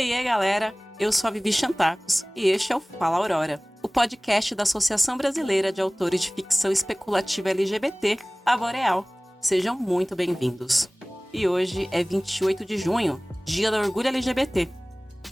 Oi, galera! Eu sou a Vivi Chantacos e este é o Fala Aurora, o podcast da Associação Brasileira de Autores de Ficção Especulativa LGBT, a Boreal. Sejam muito bem-vindos. E hoje é 28 de junho, Dia do Orgulho LGBT.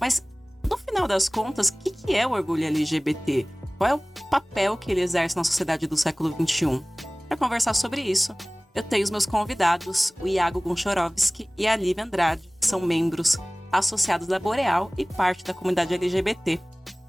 Mas, no final das contas, o que, que é o orgulho LGBT? Qual é o papel que ele exerce na sociedade do século XXI? Para conversar sobre isso, eu tenho os meus convidados, o Iago Gonchorovski e a Lívia Andrade, que são membros associados da Boreal e parte da comunidade LGBT.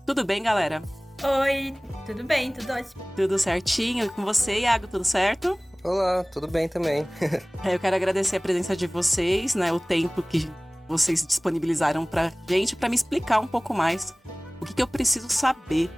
Tudo bem, galera? Oi, tudo bem, tudo ótimo. Tudo certinho com você, Iago, tudo certo? Olá, tudo bem também. eu quero agradecer a presença de vocês, né, o tempo que vocês disponibilizaram pra gente para me explicar um pouco mais o que, que eu preciso saber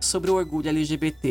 sobre o orgulho LGBT.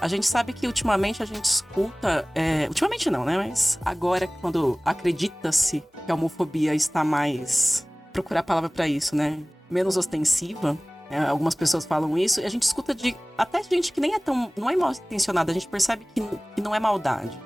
A gente sabe que ultimamente a gente escuta. É, ultimamente não, né? Mas agora, quando acredita-se que a homofobia está mais. procurar a palavra para isso, né? Menos ostensiva. É, algumas pessoas falam isso, e a gente escuta de até gente que nem é tão. não é mal intencionada, a gente percebe que, que não é maldade.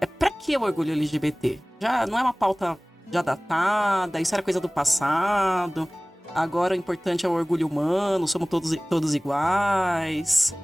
É pra que o orgulho LGBT? Já não é uma pauta já datada, isso era coisa do passado. Agora o importante é o orgulho humano, somos todos, todos iguais.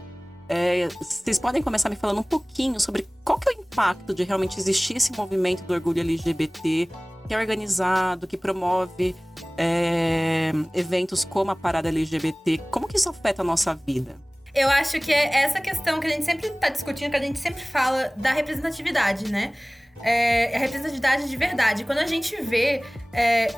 É, vocês podem começar me falando um pouquinho sobre qual que é o impacto de realmente existir esse movimento do orgulho LGBT, que é organizado, que promove é, eventos como a parada LGBT. Como que isso afeta a nossa vida? Eu acho que é essa questão que a gente sempre está discutindo, que a gente sempre fala da representatividade, né? É, a representatividade de verdade. Quando a gente vê é,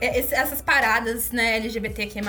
é, essas paradas, né, LGBTQ+,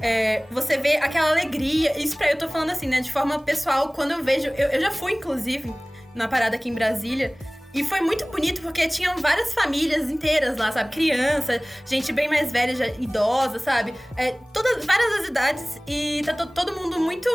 é, você vê aquela alegria, isso pra eu tô falando assim, né, de forma pessoal, quando eu vejo, eu, eu já fui, inclusive, na parada aqui em Brasília, e foi muito bonito porque tinham várias famílias inteiras lá, sabe? Criança, gente bem mais velha, já, idosa, sabe? É, todas, várias das idades e tá todo mundo muito,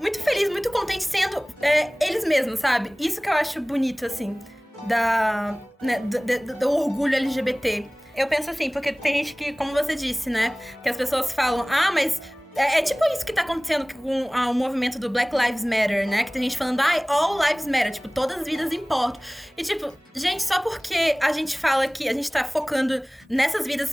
muito feliz, muito contente sendo é, eles mesmos, sabe? Isso que eu acho bonito, assim, da, né, do, do, do orgulho LGBT. Eu penso assim, porque tem gente que, como você disse, né? Que as pessoas falam, ah, mas é, é, tipo isso que tá acontecendo com ah, o movimento do Black Lives Matter, né? Que tem gente falando, ai, ah, all lives matter, tipo, todas as vidas importam. E tipo, gente, só porque a gente fala que a gente tá focando nessas vidas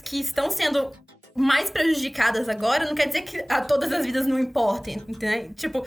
que estão sendo mais prejudicadas agora, não quer dizer que ah, todas as vidas não importem, entendeu? Tipo,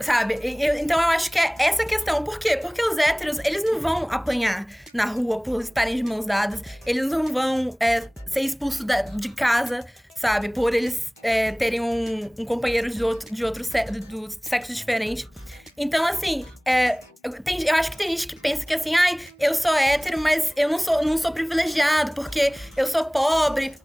Sabe? Eu, então eu acho que é essa questão. Por quê? Porque os héteros, eles não vão apanhar na rua por estarem de mãos dadas. Eles não vão é, ser expulsos de casa, sabe? Por eles é, terem um, um, companheiro de outro, de outro do sexo diferente. Então, assim, é, tem, eu acho que tem gente que pensa que assim, ai, eu sou hétero, mas eu não sou, não sou privilegiado porque eu sou pobre,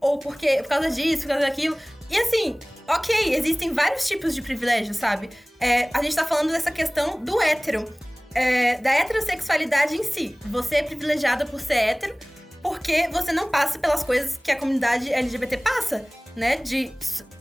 ou porque por causa disso, por causa daquilo. E assim, ok, existem vários tipos de privilégio, sabe? É, a gente tá falando dessa questão do hétero, é, da heterossexualidade em si. Você é privilegiada por ser hétero porque você não passa pelas coisas que a comunidade LGBT passa, né? De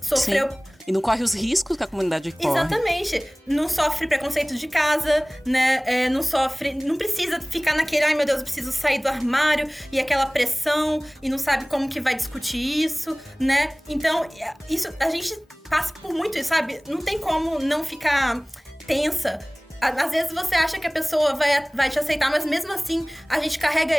sofrer. Sim e não corre os riscos que a comunidade corre. Exatamente. Não sofre preconceito de casa, né? É, não sofre. Não precisa ficar naquele, ai meu Deus, eu preciso sair do armário e aquela pressão e não sabe como que vai discutir isso, né? Então, isso a gente passa por muito isso, sabe? Não tem como não ficar tensa às vezes você acha que a pessoa vai, vai te aceitar, mas mesmo assim a gente carrega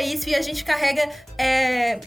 isso e a gente carrega é,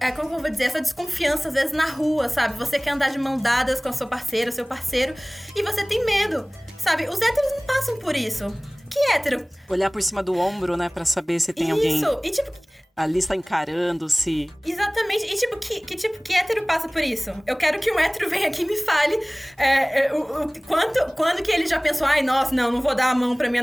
é, como eu vou dizer, essa desconfiança, às vezes, na rua, sabe? Você quer andar de mão dadas com a sua parceira, seu parceiro, e você tem medo, sabe? Os héteros não passam por isso. Que hétero? Olhar por cima do ombro, né, para saber se tem isso. alguém. Isso, e tipo. Ali está encarando se. Exatamente. E tipo, que, que tipo, que hétero passa por isso? Eu quero que um hétero venha aqui e me fale é, é, o, o, quanto, quando que ele já pensou, ai, nossa, não, não vou dar a mão pra minha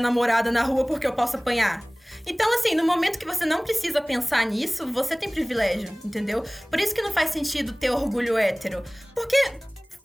namorada na rua porque eu posso apanhar. Então, assim, no momento que você não precisa pensar nisso, você tem privilégio, entendeu? Por isso que não faz sentido ter orgulho hétero. Porque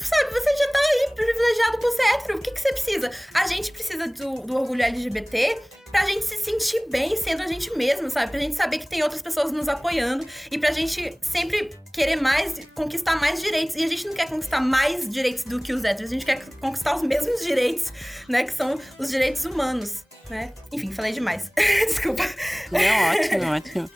sabe, você já tá aí privilegiado por ser hétero. O que, que você precisa? A gente precisa do, do orgulho LGBT pra gente se sentir bem sendo a gente mesmo, sabe? Pra gente saber que tem outras pessoas nos apoiando e pra gente sempre querer mais, conquistar mais direitos. E a gente não quer conquistar mais direitos do que os héteros, a gente quer conquistar os mesmos direitos, né? Que são os direitos humanos né? Enfim, falei demais. Desculpa. É ótimo, ótimo.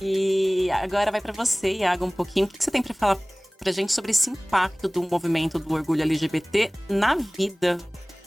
E agora vai para você, Iago, um pouquinho. O que você tem para falar pra gente sobre esse impacto do movimento do orgulho LGBT na vida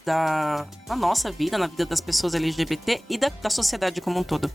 da na nossa vida, na vida das pessoas LGBT e da, da sociedade como um todo?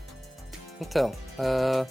Então, uh,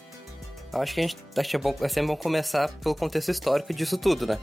acho que a gente acho que é, bom, é sempre bom começar pelo contexto histórico disso tudo, né?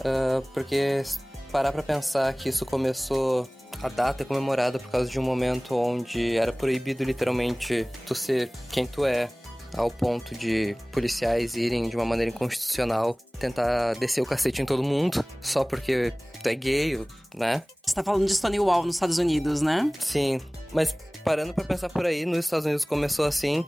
Uh, porque parar pra pensar que isso começou. A data é comemorada por causa de um momento onde era proibido literalmente tu ser quem tu é, ao ponto de policiais irem de uma maneira inconstitucional tentar descer o cacete em todo mundo só porque tu é gay, né? Você tá falando de Stonewall nos Estados Unidos, né? Sim, mas parando para pensar por aí, nos Estados Unidos começou assim,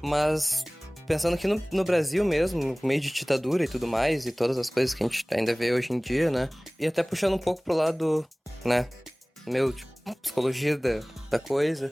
mas pensando aqui no, no, Brasil mesmo, meio de ditadura e tudo mais, e todas as coisas que a gente ainda vê hoje em dia, né? E até puxando um pouco pro lado, né, meu, tipo, psicologia da, da coisa,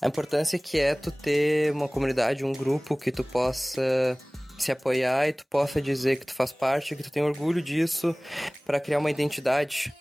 a importância que é tu ter uma comunidade, um grupo que tu possa se apoiar e tu possa dizer que tu faz parte, que tu tem orgulho disso, para criar uma identidade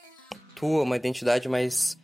tua, uma identidade mais.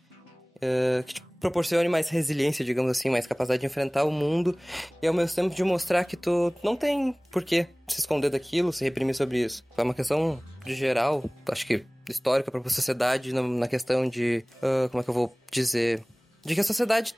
Uh, que te proporcione mais resiliência, digamos assim, mais capacidade de enfrentar o mundo e ao mesmo tempo de mostrar que tu não tem por que se esconder daquilo, se reprimir sobre isso. É uma questão de geral, acho que histórica para a sociedade na, questão de. Uh, como é que eu vou dizer? De que a sociedade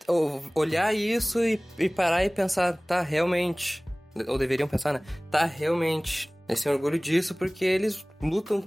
olhar isso e, e parar e pensar, tá, realmente. Ou deveriam pensar, né? Tá, realmente. Têm orgulho disso porque eles lutam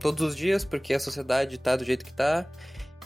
todos os dias, porque a sociedade tá do jeito que tá.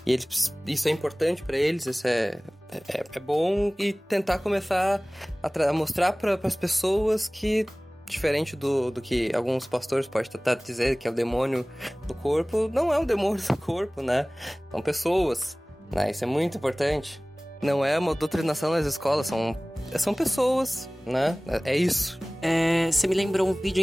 E eles, isso é importante para eles, isso é, é, é, bom. E tentar começar a, a mostrar para as pessoas que, diferente do, do que alguns pastores podem tentar dizer que é o demônio do corpo, não é um demônio do corpo, né? São pessoas, né? Isso é muito importante. Não é uma doutrinação nas escolas, são, são pessoas, né? É, isso. É, você me lembrou um vídeo,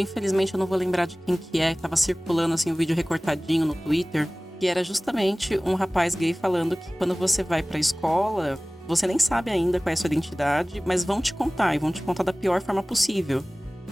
infelizmente eu não vou lembrar de quem que é, que tava circulando assim, um vídeo recortadinho no Twitter que era justamente um rapaz gay falando que quando você vai para a escola, você nem sabe ainda qual é a sua identidade, mas vão te contar e vão te contar da pior forma possível.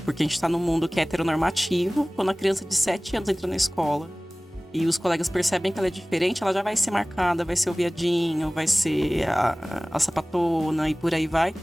Porque a gente está num mundo que é heteronormativo, quando a criança de 7 anos entra na escola e os colegas percebem que ela é diferente, ela já vai ser marcada, vai ser o viadinho, vai ser a, a sapatona e por aí vai.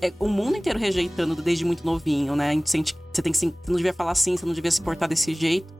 É o mundo inteiro rejeitando desde muito novinho, né? A gente sente você tem que você não devia falar assim, você não devia se portar desse jeito.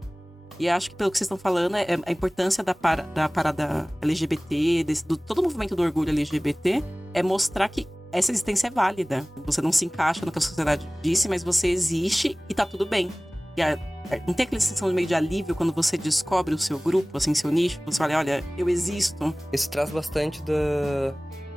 E acho que pelo que vocês estão falando, é, é a importância da, para, da parada LGBT, desse, do todo o movimento do orgulho LGBT, é mostrar que essa existência é válida. Você não se encaixa no que a sociedade disse, mas você existe e tá tudo bem. E a, não tem aquela sensação meio de alívio quando você descobre o seu grupo, assim, seu nicho, você fala, olha, eu existo. Isso traz bastante da,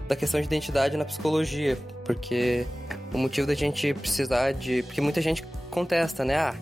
da questão de identidade na psicologia, porque o motivo da gente precisar de. Porque muita gente contesta, né? Ah,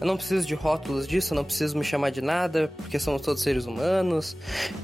eu não preciso de rótulos disso, eu não preciso me chamar de nada, porque somos todos seres humanos.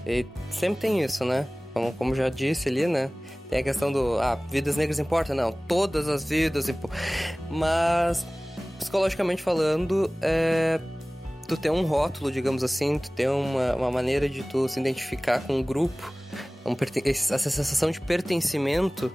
E sempre tem isso, né? Como, como já disse ali, né? Tem a questão do, ah, vidas negras importam? Não, todas as vidas importam. Mas, psicologicamente falando, é, tu tem um rótulo, digamos assim, tu tem uma, uma maneira de tu se identificar com um grupo, um, essa sensação de pertencimento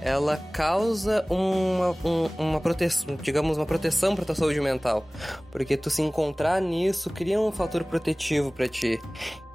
ela causa uma, um, uma proteção, digamos, uma proteção para tua saúde mental. Porque tu se encontrar nisso cria um fator protetivo para ti.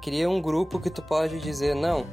Cria um grupo que tu pode dizer, não,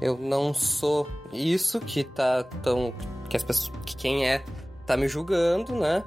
eu não sou isso que tá tão. que as pessoas. que quem é tá me julgando, né?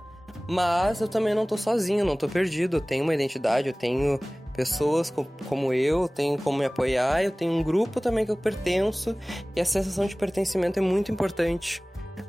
Mas eu também não tô sozinho, não tô perdido. Eu tenho uma identidade, eu tenho pessoas como eu, tenho como me apoiar, eu tenho um grupo também que eu pertenço e a sensação de pertencimento é muito importante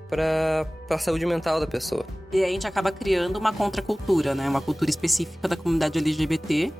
para a saúde mental da pessoa. E aí a gente acaba criando uma contracultura, né? Uma cultura específica da comunidade LGBT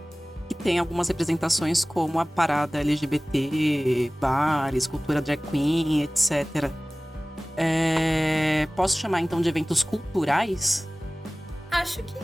que tem algumas representações como a parada LGBT, bares, cultura drag queen, etc. É... Posso chamar então de eventos culturais? Acho que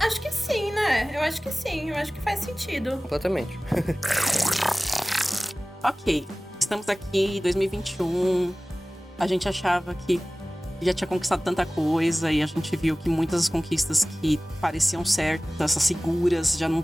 Acho que sim, né? Eu acho que sim, eu acho que faz sentido. Completamente. ok, estamos aqui em 2021. A gente achava que já tinha conquistado tanta coisa e a gente viu que muitas das conquistas que pareciam certas, seguras, já não.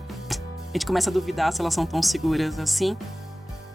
A gente começa a duvidar se elas são tão seguras assim.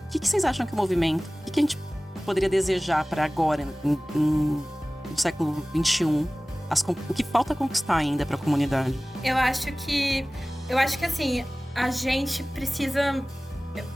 O que, que vocês acham que é o movimento? O que, que a gente poderia desejar para agora, em, em, no século XXI? As, o que falta conquistar ainda para a comunidade? Eu acho que. Eu acho que assim, a gente precisa.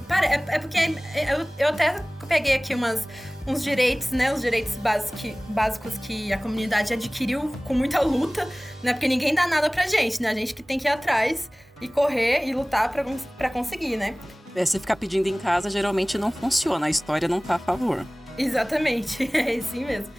Para, é, é porque eu, eu até peguei aqui umas, uns direitos, né? Os direitos básicos, básicos que a comunidade adquiriu com muita luta, né? Porque ninguém dá nada pra gente, né? A gente que tem que ir atrás e correr e lutar para conseguir, né? É, você ficar pedindo em casa geralmente não funciona, a história não tá a favor. Exatamente, é assim mesmo.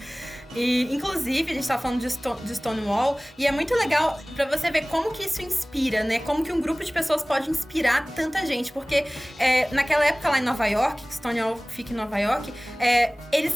E, inclusive, a gente tava falando de, Stone, de Stonewall, e é muito legal para você ver como que isso inspira, né? Como que um grupo de pessoas pode inspirar tanta gente. Porque é, naquela época lá em Nova York, Stonewall fica em Nova York, é, eles,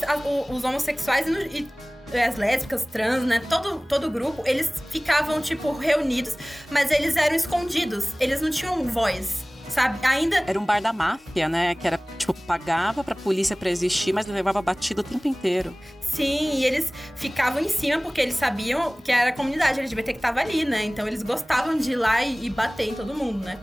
os homossexuais e, e as lésbicas, trans, né? Todo, todo grupo, eles ficavam, tipo, reunidos, mas eles eram escondidos. Eles não tinham voz sabe? Ainda. Era um bar da máfia, né? Que era, tipo, pagava pra polícia pra existir, mas levava batido o tempo inteiro. Sim, e eles ficavam em cima porque eles sabiam que era a comunidade LGBT que tava ali, né? Então eles gostavam de ir lá e bater em todo mundo, né?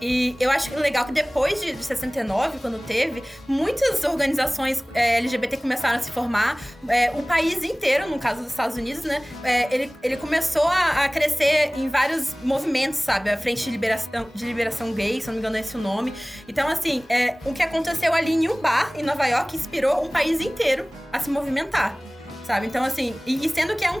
E eu acho legal que depois de 69, quando teve, muitas organizações é, LGBT começaram a se formar. É, o país inteiro, no caso dos Estados Unidos, né? É, ele, ele começou a, a, crescer em vários movimentos, sabe? A Frente de Liberação, de Liberação Gay, se não me engano é esse o nome. Então, assim, é, o que aconteceu ali em um bar em Nova York inspirou um país inteiro a se movimentar sabe? Então, assim, e, sendo que é um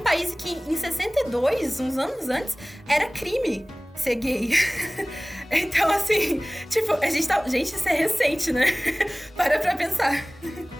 país que em 62, uns anos antes, era crime ser gay. então, assim, tipo, a gente tá. Gente, isso é recente, né? Para pra pensar.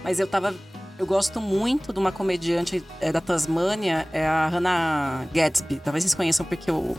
Mas eu tava. Eu gosto muito de uma comediante é, da Tasmânia, é a Hannah Gatsby. Talvez vocês conheçam porque o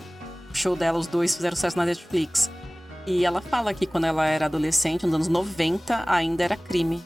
show dela, os dois fizeram sucesso na Netflix. E ela fala que quando ela era adolescente, nos anos 90, ainda era crime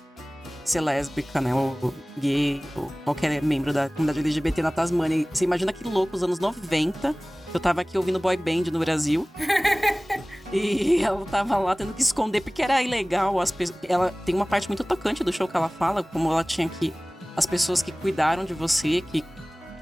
ser lésbica, né? Ou gay, ou qualquer membro da comunidade LGBT na Tasmânia. E você imagina que louco, os anos 90, eu tava aqui ouvindo boy band no Brasil. e ela tava lá tendo que esconder porque era ilegal. As pessoas, ela tem uma parte muito tocante do show que ela fala, como ela tinha que as pessoas que cuidaram de você, que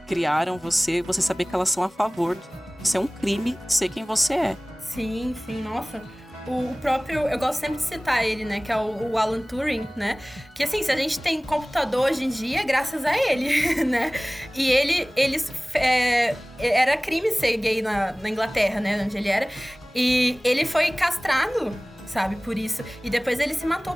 criaram você, você saber que elas são a favor de ser um crime ser quem você é. Sim, sim, nossa o próprio. Eu gosto sempre de citar ele, né? Que é o, o, Alan Turing, né? Que assim, se a gente tem computador hoje em dia, é graças a ele, né? E ele. Eles. É, era crime ser gay na, na Inglaterra, né? Onde ele era. E ele foi castrado sabe? Por isso. E depois ele se matou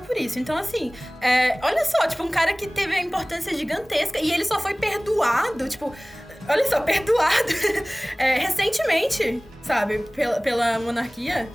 por isso. Então, assim, é, olha só, tipo, um cara que teve a importância gigantesca e ele só foi perdoado, tipo. Olha só, perdoado é, recentemente, sabe? Pela, pela monarquia.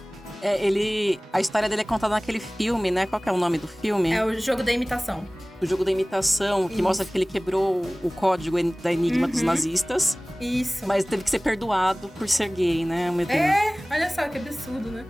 É, ele. A história dele é contada naquele filme, né? Qual que é o nome do filme? É o jogo da imitação. O jogo da imitação, que Isso. mostra que ele quebrou o código da enigma uhum. dos nazistas. Isso. Mas teve que ser perdoado por ser gay, né? Meu Deus. É, olha só que absurdo, né?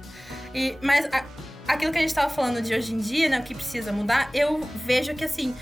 E, mas a, aquilo que a gente tava falando de hoje em dia, né? O que precisa mudar, eu vejo que assim.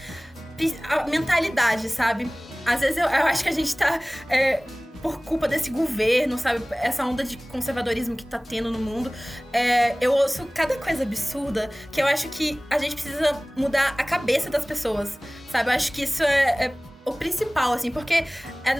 A mentalidade, sabe? Às vezes eu, eu acho que a gente tá. É, por culpa desse governo, sabe? Essa onda de conservadorismo que tá tendo no mundo. É, eu ouço cada coisa absurda que eu acho que a gente precisa mudar a cabeça das pessoas, sabe? Eu acho que isso é, é o principal, assim, porque é,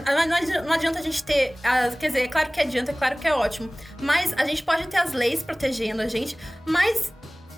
não adianta a gente ter. Quer dizer, é claro que adianta, é claro que é ótimo. Mas a gente pode ter as leis protegendo a gente, mas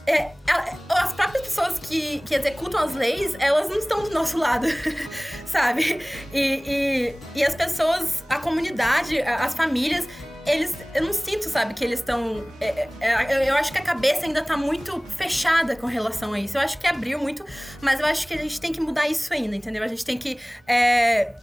é, as próprias pessoas que, que executam as leis, elas não estão do nosso lado, sabe? E, e, e, as pessoas, a comunidade, as famílias, eles. Eu não sinto, sabe, que eles estão. É, é, eu acho que a cabeça ainda tá muito fechada com relação a isso. Eu acho que abriu muito, mas eu acho que a gente tem que mudar isso ainda, entendeu? A gente tem que. É,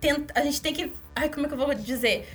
tenta, a gente tem que. Ai, como é que eu vou dizer?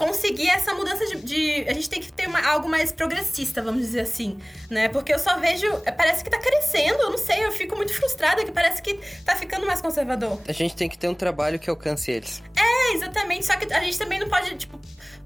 Conseguir essa mudança de, de, a gente tem que ter uma, algo mais progressista, vamos dizer assim, né? Porque eu só vejo, é, parece que tá crescendo, eu não sei, eu fico muito frustrada que parece que tá ficando mais conservador. A gente tem que ter um trabalho que alcance eles. É, exatamente, só que a gente também não pode, tipo,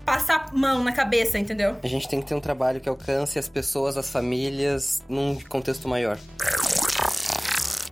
passar mão na cabeça, entendeu? A gente tem que ter um trabalho que alcance as pessoas, as famílias, num contexto maior.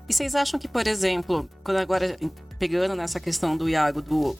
E vocês acham que, por exemplo, quando agora pegando nessa questão do Iago do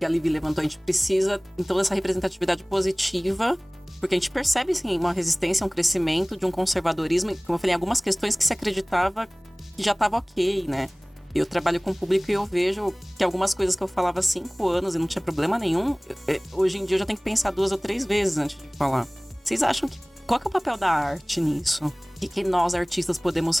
que a Livi levantou, a gente precisa, então, dessa representatividade positiva, porque a gente percebe, sim, uma resistência, um crescimento de um conservadorismo, como eu falei, algumas questões que se acreditava que já estava ok, né? Eu trabalho com o público e eu vejo que algumas coisas que eu falava há cinco anos e não tinha problema nenhum, é, hoje em dia eu já tenho que pensar duas ou três vezes antes de falar. Vocês acham que. Qual que é o papel da arte nisso? O que, que nós, artistas, podemos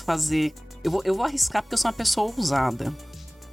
fazer? Eu vou, eu vou arriscar porque eu sou uma pessoa ousada.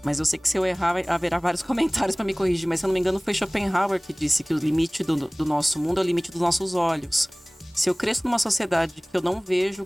Mas eu sei que se eu errar, haverá vários comentários para me corrigir. Mas se eu não me engano, foi Schopenhauer que disse que o limite do, do nosso mundo é o limite dos nossos olhos. Se eu cresço numa sociedade que eu não vejo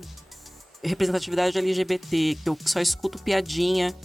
representatividade LGBT, que eu só escuto piadinha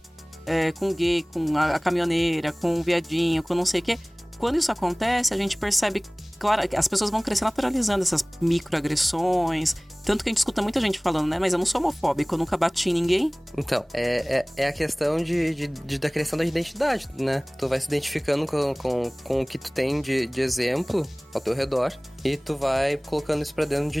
é, com gay, com a, a, caminhoneira, com o viadinho, com não sei o quê. Quando isso acontece, a gente percebe, claro, as pessoas vão crescer naturalizando essas microagressões, Tanto que a gente escuta muita gente falando, né? Mas eu não sou homofóbico, eu nunca bati em ninguém. Então, é, é, é a questão de, de, de, da criação da identidade, né? Tu vai se identificando com, com, com o que tu tem de, de exemplo ao teu redor e tu vai colocando isso pra dentro de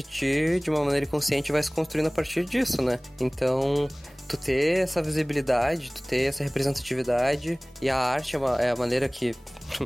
ti de uma maneira inconsciente e vai se construindo a partir disso, né? Então, tu ter essa visibilidade, tu ter essa representatividade e a arte é, uma, é a maneira que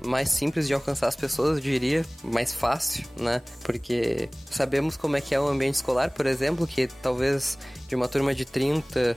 mais simples de alcançar as pessoas, eu diria, mais fácil, né? Porque sabemos como é que é o ambiente escolar, por exemplo, que talvez de uma turma de 30,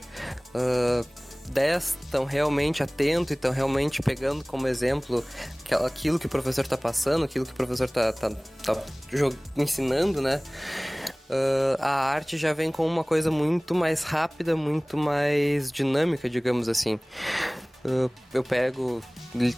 uh, 10 estão realmente atentos e estão realmente pegando como exemplo aquilo que o professor está passando, aquilo que o professor está tá, tá ensinando, né? Uh, a arte já vem com uma coisa muito mais rápida, muito mais dinâmica, digamos assim. Uh, eu pego,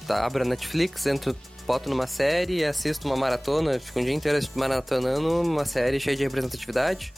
abro a Netflix, entro, boto numa série, assisto uma maratona, fico um dia inteiro maratonando uma série cheia de representatividade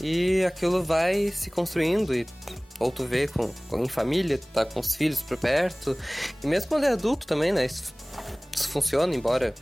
e aquilo vai se construindo e ou tu vê com, com, em família, tá com os filhos por perto, e mesmo quando é adulto também, né? Isso, isso funciona, embora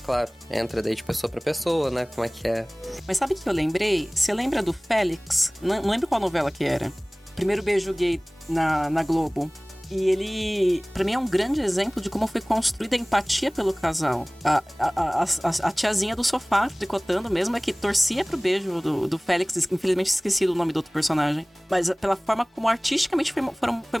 claro, entra daí de pessoa para pessoa, né? Como é que é. Mas sabe que eu lembrei? Você lembra do Félix? Não, não lembro qual novela que era. Primeiro beijo gay na, na Globo. E ele, para mim, é um grande exemplo de como foi construída a empatia pelo casal. A, a, a, a, tiazinha do sofá, tricotando mesmo, é que torcia pro beijo do, do Félix. Infelizmente esqueci o nome do outro personagem. Mas pela forma como artisticamente foi, foram, foi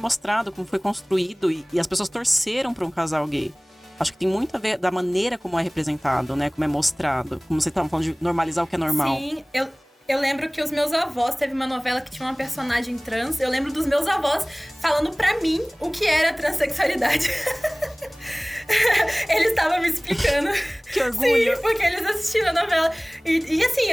mostrado, como foi construído, e, e as pessoas torceram para um casal gay. Acho que tem muito a ver da maneira como é representado, né? Como é mostrado. Como você estava falando de normalizar o que é normal. Sim, eu, eu lembro que os meus avós teve uma novela que tinha uma personagem trans. Eu lembro dos meus avós falando pra mim o que era transexualidade. eles estavam me explicando. Que orgulho. Sim, porque eles assistiram a novela. E, e, assim,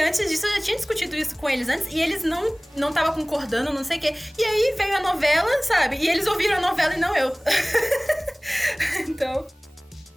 antes disso, eu já tinha discutido isso com eles antes, e eles não não estavam concordando, não sei o quê. E aí veio a novela, sabe? E eles ouviram a novela e não eu.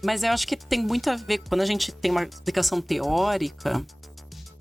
Mas eu acho que tem muito a ver quando a gente tem uma explicação teórica.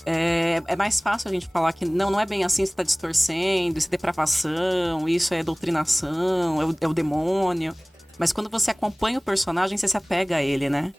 É, é mais fácil a gente falar que não, não é bem assim, você está distorcendo, isso é depravação, isso é doutrinação, é o, é o demônio. Mas quando você acompanha o personagem, você se apega a ele, né?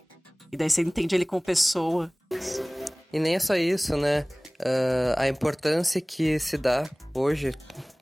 E daí você entende ele como pessoa. E nem é só isso, né? Uh, a importância que se dá hoje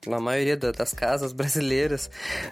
na maioria das casas brasileiras,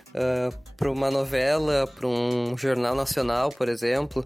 uh, para uma novela, para um jornal nacional, por exemplo,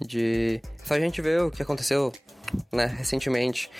de só a gente vê o que aconteceu né, recentemente.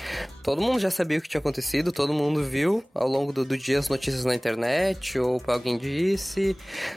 Todo mundo já sabia o que tinha acontecido, todo mundo viu ao longo do, do dia as notícias na internet, ou alguém disse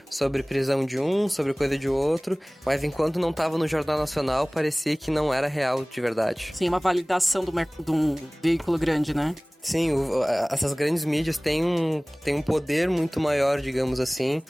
sobre prisão de um, sobre coisa de outro, mas enquanto não estava no Jornal Nacional, parecia que não era real de verdade. Sim, uma validação do, de um veículo grande, né? Sim, o, essas grandes mídias têm um, têm um poder muito maior, digamos assim,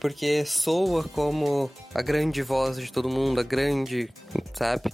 porque soa como a grande voz de todo mundo, a grande, sabe?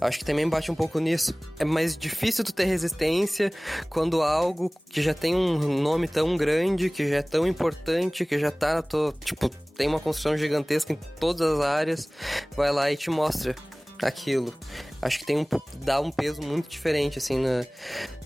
Acho que também bate um pouco nisso. É mais difícil tu ter resistência quando algo que já tem um nome tão grande, que já é tão importante, que já tá tua, tipo, tem uma construção gigantesca em todas as áreas, vai lá e te mostra aquilo. Acho que tem um, dá um peso muito diferente, assim, na,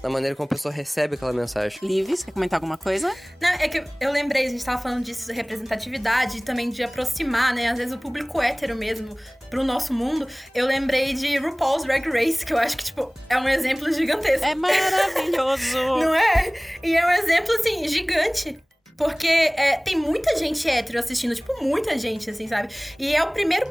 na maneira como a pessoa recebe aquela mensagem. Liv, você quer comentar alguma coisa? Não, é que eu lembrei, a gente tava falando disso, representatividade, também de aproximar, né, às vezes o público hétero mesmo, pro nosso mundo. Eu lembrei de RuPaul's Drag Race, que eu acho que, tipo, é um exemplo gigantesco. É maravilhoso! Não é? E é um exemplo, assim, gigante porque é, tem muita gente hétero assistindo, tipo, muita gente, assim, sabe? E é o primeiro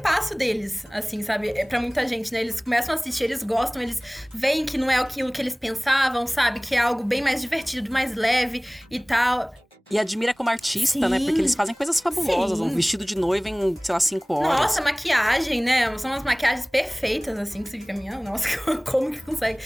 passo deles, assim, sabe? É pra muita gente, né? Eles começam a assistir, eles gostam, eles veem que não é aquilo que eles pensavam, sabe? Que é algo bem mais divertido, mais leve e tal. E admira como artista, sim, né? Porque eles fazem coisas fabulosas. Sim. Um vestido de noiva em, sei lá, cinco horas. Nossa, maquiagem, né? São umas maquiagens perfeitas, assim, que você fica, minha, nossa, como que consegue?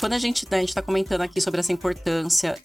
Quando a gente, né, a gente tá comentando aqui sobre essa importância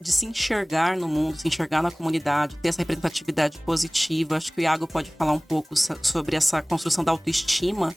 de se enxergar no mundo, se enxergar na comunidade, ter essa representatividade positiva. Acho que o Iago pode falar um pouco sobre essa construção da autoestima,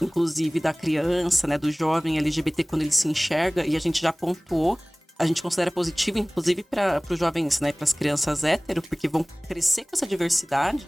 inclusive da criança, né, do jovem LGBT quando ele se enxerga, e a gente já pontuou, a gente considera positivo, inclusive para os jovens, né, para as crianças hétero, porque vão crescer com essa diversidade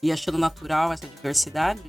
e achando natural essa diversidade.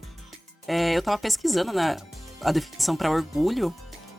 É, eu estava pesquisando né, a definição para orgulho,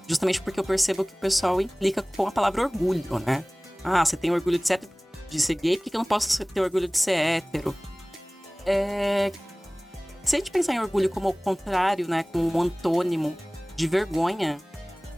justamente porque eu percebo que o pessoal implica com a palavra orgulho, né? Ah, você tem orgulho de ser, de ser gay, por que eu não posso ter orgulho de ser hétero? É... Se a gente pensar em orgulho como o contrário, né, como um antônimo de vergonha,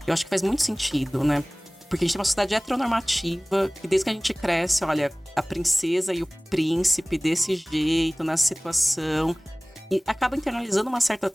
Eu acho que faz muito sentido, né? Porque a gente tem uma sociedade heteronormativa e desde que a gente cresce, olha, a princesa e o príncipe desse jeito, na situação, e acaba internalizando uma certa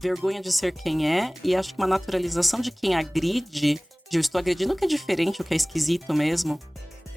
vergonha de ser quem é e acho que uma naturalização de quem agride, de eu estou agredindo o que é diferente, o que é esquisito mesmo.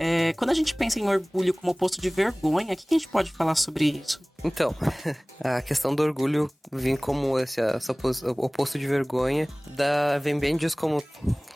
É, quando a gente pensa em orgulho como oposto de vergonha, o que a gente pode falar sobre isso? Então, a questão do orgulho vem como esse, esse oposto de vergonha, da, vem bem disso como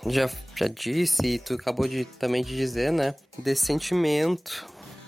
já, já disse e tu acabou de, também de dizer, né? Desse sentimento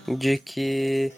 de que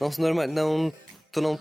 não se normal, não, tu não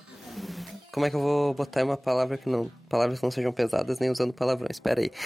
como é que eu vou botar uma palavra que não. Palavras que não sejam pesadas, nem usando palavrões. Espera aí.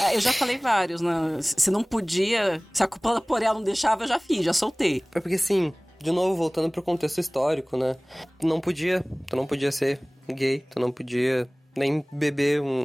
É, eu já falei vários, né? Se não podia. Se a culpa por ela não deixava, eu já fiz, já soltei. É porque sim, de novo, voltando pro contexto histórico, né? Tu não podia. Tu não podia ser gay, tu não podia nem beber um,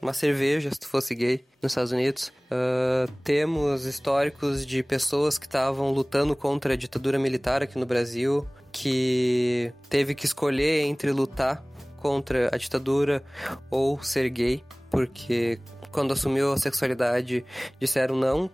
uma cerveja se tu fosse gay nos Estados Unidos. Uh, temos históricos de pessoas que estavam lutando contra a ditadura militar aqui no Brasil que teve que escolher entre lutar contra a ditadura ou ser gay, porque quando assumiu a sexualidade disseram não,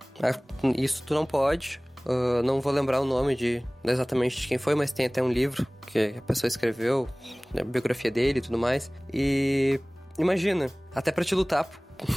isso tu não pode. Uh, não vou lembrar o nome de exatamente de quem foi, mas tem até um livro que a pessoa escreveu, né, a biografia dele e tudo mais. E imagina, até para te lutar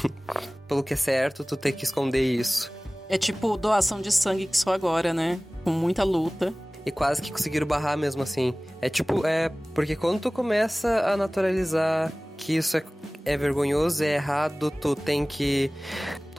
pelo que é certo, tu ter que esconder isso. É tipo doação de sangue que só agora, né? Com muita luta e quase que conseguiram barrar mesmo assim. É tipo, é. Porque quando tu começa a naturalizar que isso é, é vergonhoso, é errado, tu tem que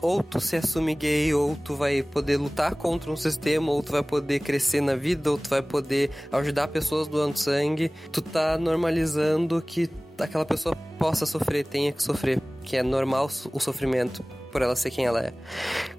ou tu se assume gay, ou tu vai poder lutar contra um sistema, ou tu vai poder crescer na vida, ou tu vai poder ajudar pessoas doando sangue. Tu tá normalizando que aquela pessoa possa sofrer, tenha que sofrer, que é normal o sofrimento por ela ser quem ela é.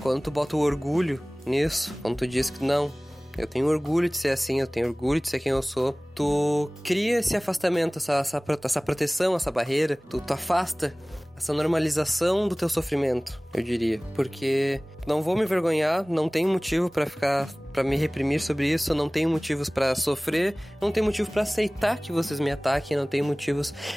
Quando tu bota o orgulho nisso, quando tu diz que não, eu tenho orgulho de ser assim, eu tenho orgulho de ser quem eu sou. Tu cria esse afastamento, essa, essa, essa proteção, essa barreira, tu, tu afasta essa normalização do teu sofrimento, eu diria. Porque não vou me envergonhar, não tenho motivo para ficar para me reprimir sobre isso, não tenho motivos para sofrer, não tenho motivo para aceitar que vocês me ataquem, não tenho motivos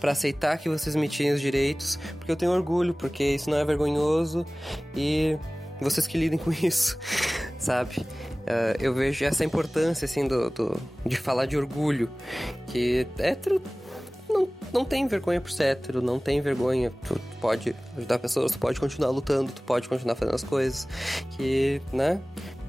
para aceitar que vocês me tirem os direitos, porque eu tenho orgulho, porque isso não é vergonhoso e vocês que lidem com isso, sabe? Uh, eu vejo essa importância, assim, do, do, de falar de orgulho. Que hétero não, não tem vergonha por ser hétero, não tem vergonha. Tu pode ajudar pessoas, tu pode continuar lutando, tu pode continuar fazendo as coisas. Que, né?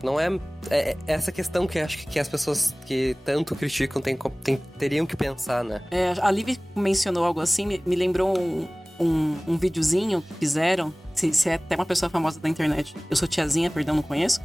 Não é, é, é essa questão que acho que as pessoas que tanto criticam tem, tem, teriam que pensar, né? É, a Liv mencionou algo assim, me, me lembrou um, um, um videozinho que fizeram. Se, se é até uma pessoa famosa da internet. Eu sou tiazinha, perdão, não conheço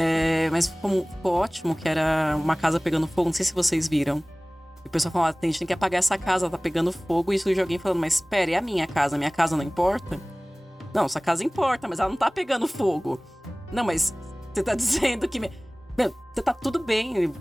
é, mas ficou, ótimo que era uma casa pegando fogo. Não sei se vocês viram. E o pessoal falou: ah, a gente tem que apagar essa casa, tá pegando fogo. E surgiu alguém falando: mas espere, é a minha casa, minha casa não importa? Não, essa casa importa, mas ela não tá pegando fogo. Não, mas você tá dizendo que. Meu, você tá tudo bem.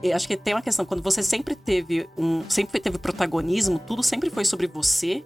Eu acho que tem uma questão, quando você sempre teve um. Sempre teve protagonismo, tudo sempre foi sobre você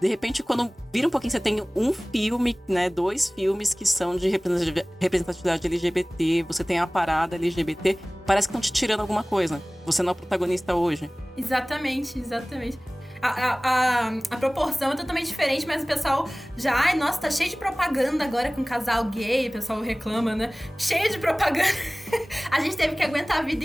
de repente, quando vira um pouquinho, você tem um filme, né? Dois filmes que são de representatividade LGBT, você tem a parada LGBT, parece que estão te tirando alguma coisa. Você não é o protagonista hoje. Exatamente, exatamente. A, a, a, a, proporção é totalmente diferente, mas o pessoal já, ai, nossa, tá cheio de propaganda agora com casal gay, o pessoal reclama, né? Cheio de propaganda. a gente teve que aguentar a vida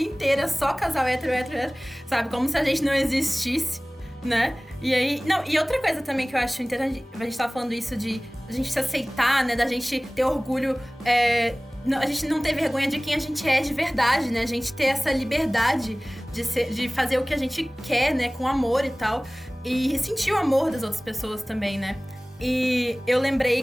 inteira só casal hétero, hétero, hétero, sabe? Como se a gente não existisse, né? E aí, não, e outra coisa também que eu acho interessante, a gente tava falando isso de a gente se aceitar, né, da gente ter orgulho, é, a gente não ter vergonha de quem a gente é de verdade, né, a gente ter essa liberdade de, ser, de fazer o que a gente quer, né, com amor e tal, e sentir o amor das outras pessoas também, né. E eu lembrei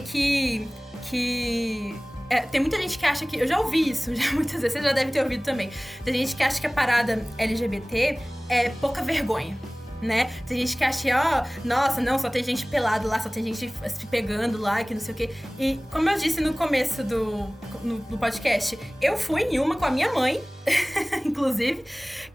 que, que é, tem muita gente que acha que. Eu já ouvi isso, já muitas vezes, você já deve ter ouvido também. Tem gente que acha que a parada LGBT é pouca vergonha né? Tem gente que acha, ó, oh, nossa, não, só tem gente pelado lá, só tem gente se pegando lá, que não sei o quê. E como eu disse no começo do, no, do podcast, eu fui em uma com a minha mãe, inclusive,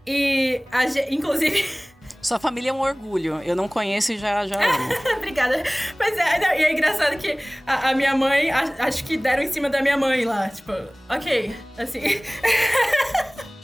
e a, inclusive. Sua família é um orgulho. Eu não conheço e já, já. Obrigada. Mas é, não, e é engraçado que a, a minha mãe, a, acho que deram em cima da minha mãe lá. Tipo, ok, assim.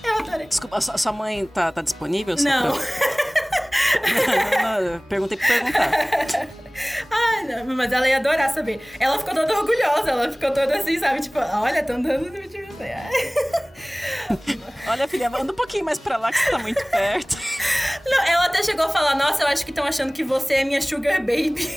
eu adorei. Desculpa, a sua mãe tá, tá disponível? Não. Pra... não, não, não, perguntei pra perguntar. Ai, não, mas ela ia adorar saber. Ela ficou toda orgulhosa, ela ficou toda assim, sabe? Tipo, olha, tão dando Olha, filha, anda um pouquinho mais pra lá que você tá muito perto. Não, ela até chegou a falar, nossa, eu acho que estão achando que você é minha sugar baby.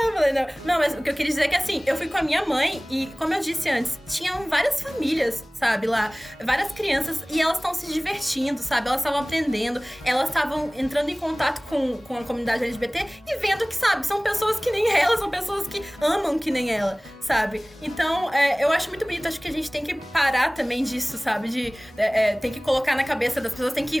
Não. não, mas o que eu queria dizer é que assim, eu fui com a minha mãe e, como eu disse antes, tinham várias famílias, sabe, lá, várias crianças e elas estão se divertindo, sabe? Elas estavam aprendendo, elas estavam entrando em contato com, com a comunidade LGBT e vendo que, sabe, são pessoas que nem ela, são pessoas que amam que nem ela, sabe? Então, é, eu acho muito bonito, acho que a gente tem que parar também disso, sabe? De é, é, tem que colocar na cabeça das pessoas, tem que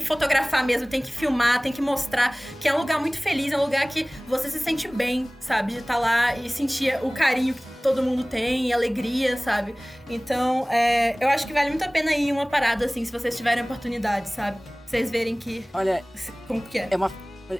fotografar mesmo, tem que filmar, tem que mostrar que é um lugar muito feliz, é um lugar que você se sente bem, sabe? De estar tá lá e sentir o carinho que todo mundo tem, e alegria, sabe? Então, é, eu acho que vale muito a pena ir uma parada assim, se vocês tiverem oportunidade, sabe? Vocês verem que. Olha, como que é? É uma,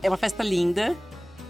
é uma festa linda.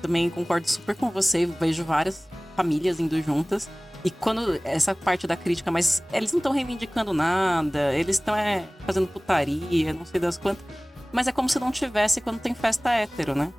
Também concordo super com você. Vejo várias famílias indo juntas. E quando essa parte da crítica, mas eles não estão reivindicando nada, eles estão é, fazendo putaria, não sei das quantas. Mas é como se não tivesse quando tem festa hétero, né?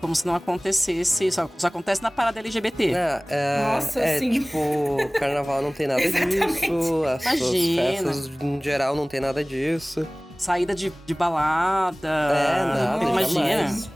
Como se não acontecesse. Só, só acontece na parada LGBT. É, é, Nossa, é sim. tipo, carnaval não tem nada disso. As suas Imagina. festas, no geral, não tem nada disso. Saída de, de balada. É, nada, Imagina. jamais.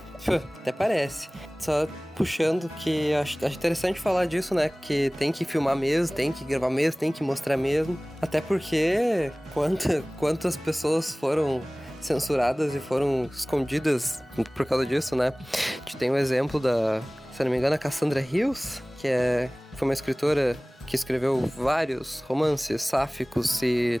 Até parece. Só puxando que acho, acho interessante falar disso, né? Que tem que filmar mesmo, tem que gravar mesmo, tem que mostrar mesmo. Até porque quanta, quantas pessoas foram censuradas e foram escondidas por causa disso, né? A gente tem o exemplo da, se não me engano, a Cassandra Hills, que é, foi uma escritora que escreveu vários romances sáficos e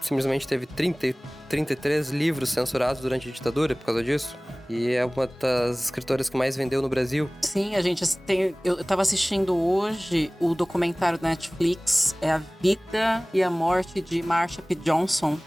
simplesmente teve 30, 33 livros censurados durante a ditadura por causa disso. E é uma das escritoras que mais vendeu no Brasil. Sim, a gente tem. Eu eu tava assistindo hoje o documentário da Netflix, é a vida e a morte de Marsha P. Johnson,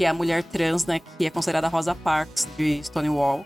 que é a mulher trans, né, que é considerada Rosa Parks de Stonewall.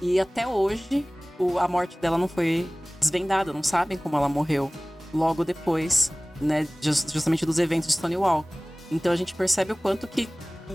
E até hoje o- a morte dela não foi desvendada, não sabem como ela morreu logo depois, né, jus- justamente dos eventos de Stonewall. Então a gente percebe o quanto que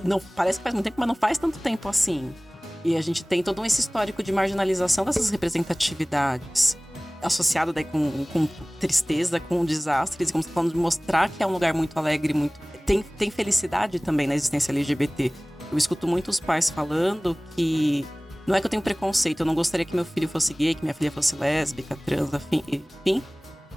não parece que faz muito tempo, mas não faz tanto tempo assim. E a gente tem todo esse histórico de marginalização dessas representatividades, associado daí com, com tristeza, com desastres, como falando de mostrar que é um lugar muito alegre, muito tem, tem felicidade também na existência LGBT. Eu escuto muitos pais falando que não é que eu tenho preconceito, eu não gostaria que meu filho fosse gay, que minha filha fosse lésbica, trans, enfim,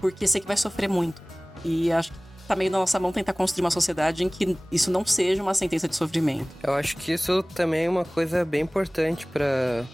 porque sei que vai sofrer muito. E acho que tá meio na nossa mão tentar construir uma sociedade em que isso não seja uma sentença de sofrimento. Eu acho que isso também é uma coisa bem importante para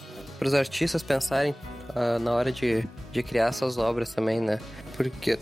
os artistas pensarem ah, na hora de, de criar suas obras também, né? Porque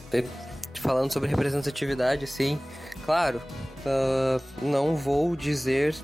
falando sobre representatividade, sim, claro, ah, não vou dizer,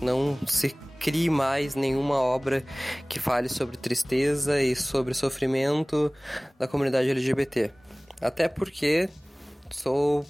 não se crie mais nenhuma obra que fale sobre tristeza e sobre sofrimento da comunidade LGBT. Até porque sou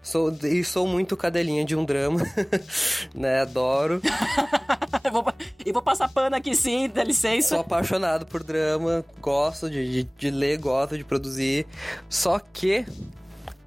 sou e sou muito cadelinha de um drama, né? Adoro. eu, vou, eu vou passar pano aqui sim, dá licença. Sou apaixonado por drama, gosto de, de, de ler, gosto de produzir. Só que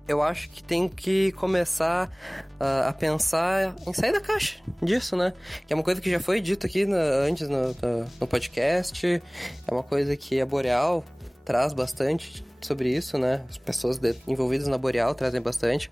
eu acho que tem que começar ah, a pensar em sair da caixa disso, né? Que é uma coisa que já foi dito aqui antes no, no- no podcast. É uma coisa que a Boreal traz bastante sobre isso, né? As pessoas de- envolvidas na Boreal trazem bastante.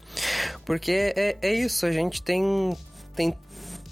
Porque é, é isso, a gente tem. tem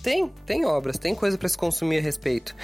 tem, tem obras, tem coisa pra se consumir a respeito.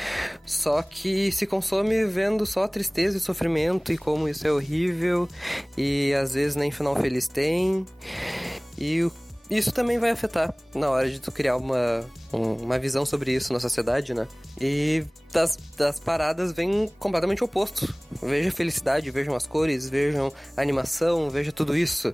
Só que se consome vendo só tristeza e sofrimento e como isso é horrível e às vezes nem final feliz tem. E isso também vai afetar na hora de tu criar uma, um- uma visão sobre isso na sociedade, né? E das, das paradas vem completamente oposto. Veja felicidade, vejam as cores, vejam animação, veja tudo isso.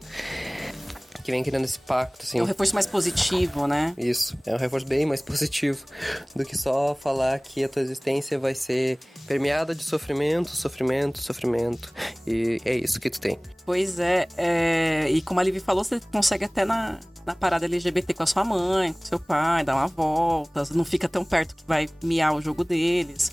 Que vem criando esse pacto, assim. É um reforço mais positivo, né? Isso, é um reforço bem mais positivo do que só falar que a tua existência vai ser permeada de sofrimento, sofrimento, sofrimento. E é isso que tu tem. Pois é, é, e como a Livi falou, você consegue até na, na parada LGBT com a sua mãe, com seu pai, dar uma volta, não fica tão perto que vai miar o jogo deles.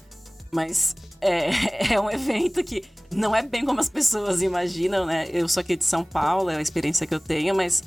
Mas é, é um evento que não é bem como as pessoas imaginam, né? Eu sou aqui de São Paulo, é a experiência que eu tenho, mas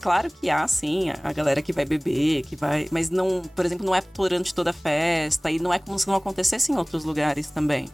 claro que há, sim, a galera que vai beber, que vai. Mas não, por exemplo, não é durante toda a festa e não é como se não acontecesse em outros lugares também.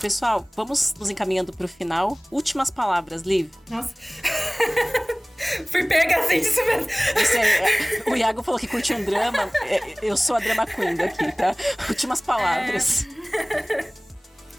Pessoal, vamos nos encaminhando pro final. Últimas palavras, Liv. Nossa. Fui pega assim de surpresa. é, o Iago falou que curte um drama. É, eu sou a drama queen daqui, tá? Últimas palavras. É...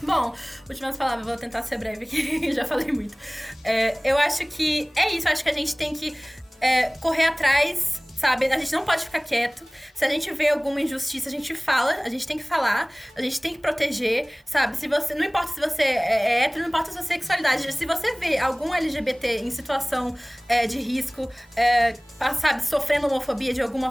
Bom, últimas palavras, vou tentar ser breve, que já falei muito. É, eu acho que é isso, acho que a gente tem que é, correr atrás sabe? A gente não pode ficar quieto. Se a gente vê alguma injustiça, a gente fala, a gente tem que falar, a gente tem que proteger, sabe? Se você, não importa se você é, é hétero, não importa a sua sexualidade. Se você vê algum LGBT em situação é, de risco, é, sabe, sofrendo homofobia de alguma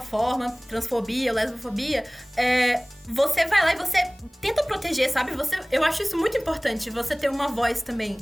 forma, transfobia, lesbofobia, é, você vai lá e você tenta proteger, sabe? Você, eu acho isso muito importante, você ter uma voz também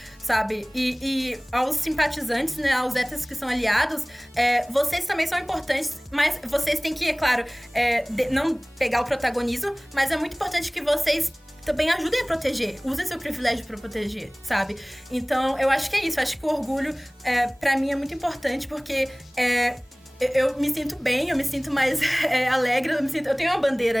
sabe? E, e aos simpatizantes, né, aos héteros que são aliados, é, vocês também são importantes, mas vocês têm que, é claro, é, de, não pegar o protagonismo, mas é muito importante que vocês também ajudem a proteger, usem seu privilégio para proteger, sabe? Então, eu acho que é isso. Eu acho que o orgulho, é, para mim, é muito importante porque é, eu me sinto bem, eu me sinto mais é, alegre, eu, me sinto, eu tenho uma bandeira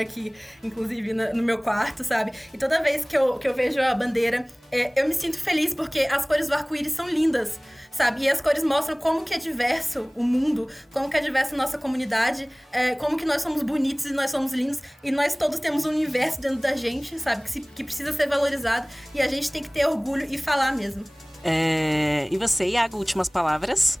aqui, inclusive, no, meu quarto, sabe? E toda vez que eu, que eu vejo a bandeira, é, eu me sinto feliz porque as cores do arco-íris são lindas, sabe? E as cores mostram como que é diverso o mundo, como que é diversa a nossa comunidade, é, como que nós somos bonitos e nós somos lindos, e nós todos temos um universo dentro da gente, sabe? Que, se, que precisa ser valorizado, e a gente tem que ter orgulho e falar mesmo. É... E você, Iago, últimas palavras?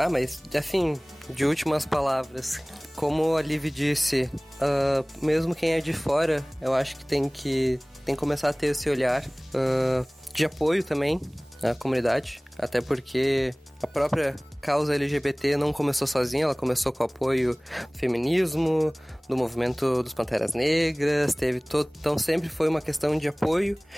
Ah, mas assim, de últimas palavras. Como a Liv disse, uh, mesmo quem é de fora, eu acho que tem que, tem que começar a ter esse olhar uh, de apoio também à comunidade. Até porque a própria causa LGBT não começou sozinha, ela começou com o apoio do feminismo, do movimento dos Panteras Negras, teve todo, então sempre foi uma questão de apoio,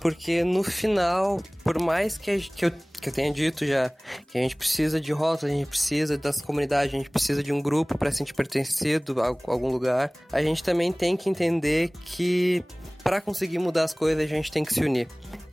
porque no final, por mais que, que, eu, que eu tenha dito já que a gente precisa de rotas, a gente precisa das comunidades, a gente precisa de um grupo para sentir pertencido a algum lugar, a gente também tem que entender que para conseguir mudar as coisas a gente tem que se unir.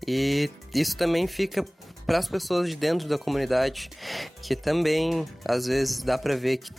E isso também fica para as pessoas de dentro da comunidade, que também às vezes dá para ver que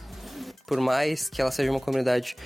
por mais que ela seja uma comunidade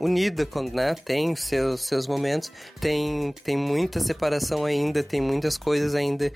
unida, quando, né, tem seus, seus momentos, tem, tem muita separação ainda, tem muitas coisas ainda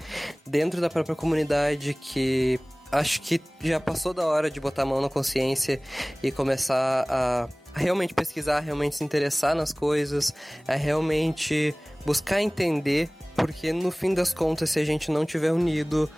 dentro da própria comunidade que acho que já passou da hora de botar a mão na consciência e começar a realmente pesquisar, realmente se interessar nas coisas, a realmente buscar entender porque no fim das contas, se a gente não tiver unido,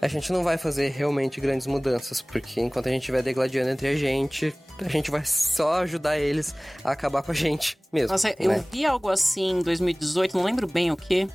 a gente não vai fazer realmente grandes mudanças, porque enquanto a gente estiver degladiando entre a gente, a gente vai só ajudar eles a acabar com a gente mesmo. Nossa, né? eu vi algo assim em 2018, não lembro bem o que,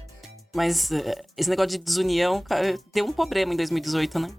mas uh, esse negócio de desunião deu um problema em 2018, né?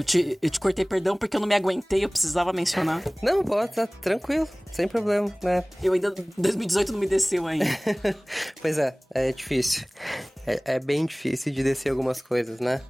Eu te, eu te cortei perdão porque eu não me aguentei, eu precisava mencionar. Não, pode, tá tranquilo, sem problema, né? Eu ainda, 2018 não me desceu ainda. pois é, é difícil. É, é bem difícil de descer algumas coisas, né?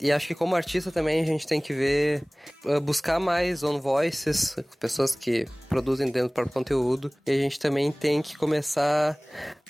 E acho que como artista também a gente tem que ver, uh, buscar mais on voices, pessoas que produzem dentro do próprio conteúdo. E a gente também tem que começar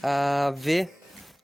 a ver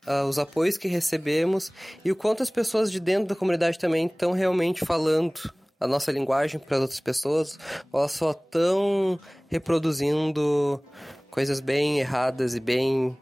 uh, os apoios que recebemos e o quanto as pessoas de dentro da comunidade também estão realmente falando a nossa linguagem para outras pessoas, ou elas só estão reproduzindo coisas bem erradas e bem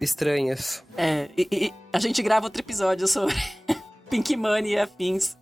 estranhas. É, e, e a gente grava outro episódio sobre Pink Money e afins.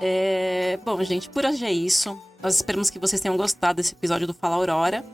É, bom, gente, por hoje é isso. Nós esperamos que vocês tenham gostado desse episódio do Fala Aurora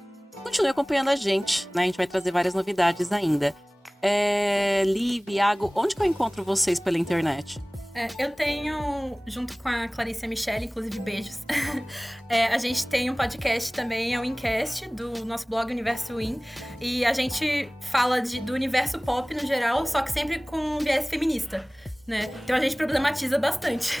continue acompanhando a gente, né? A gente vai trazer várias novidades ainda. É, Liv, Iago, onde que eu encontro vocês pela internet? É, eu tenho, junto com a Clarice e a Michelle, inclusive beijos, é, a gente tem um podcast também, é o Incast, do nosso blog Universo Win. E a gente fala de, do universo pop no geral, só que sempre com um viés feminista né? Então a gente problematiza bastante.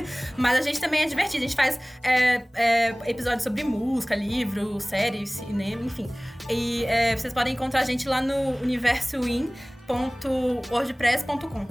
Mas a gente também é divertido. A gente faz é, é, episódios sobre música, livro, séries, cinema, enfim. E é, vocês podem encontrar a gente lá no universoin.wordpress.com.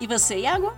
E você, Iago?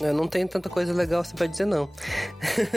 Eu não tenho tanta coisa legal assim pra dizer, não.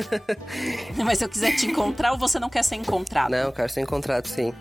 Mas se eu quiser te encontrar ou você não quer ser encontrado? Não, eu quero ser encontrado, sim.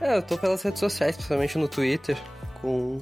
É, eu tô pelas redes sociais, principalmente no Twitter, com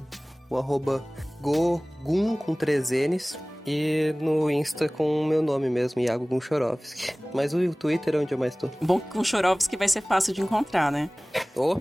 o arroba Gogum com três N's. E no Insta com o meu nome mesmo, Iago Gunchorovski. Mas o Twitter é onde eu mais tô. Bom que com Chorovski vai ser fácil de encontrar, né? Ô!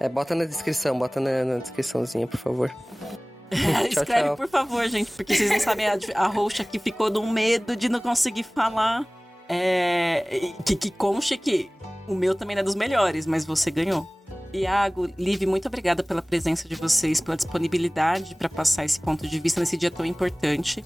É, bota na descrição, bota na, na descriçãozinha, por favor. Tchau, Escreve, tchau. por favor, gente, porque vocês não sabem, a, a roxa que ficou num medo de não conseguir falar. É, que, que conste que o meu também não é dos melhores, mas você ganhou. Iago, Liv, muito obrigada pela presença de vocês, pela disponibilidade para passar esse ponto de vista nesse dia tão importante.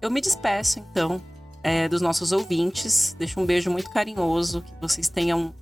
Eu me despeço, então, é, dos nossos ouvintes. Deixo um beijo muito carinhoso, que vocês tenham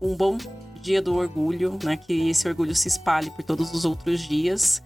um bom dia do orgulho, né? Que esse orgulho se espalhe por todos os outros dias.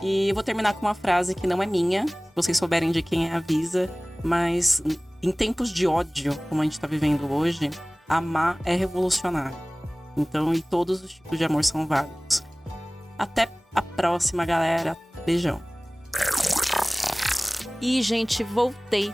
E eu vou terminar com uma frase que não é minha, se vocês souberem de quem é, avisa. Mas em tempos de ódio, como a gente tá vivendo hoje, amar é revolucionário. Então, e todos os tipos de amor são válidos. Até a próxima, galera. Beijão. E, gente, voltei.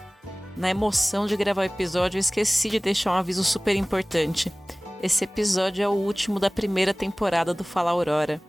Na emoção de gravar o episódio, eu esqueci de deixar um aviso super importante. Esse episódio é o último da primeira temporada do Fala Aurora.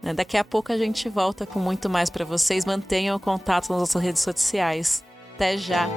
Né, Daqui a pouco a gente volta com muito mais pra vocês. Mantenham o contato nas nossas redes sociais. Até já!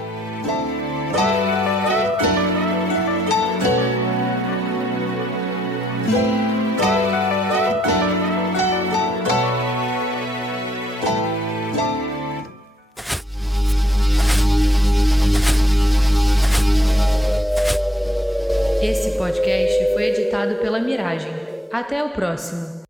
Editado pela Miragem. Até o próximo.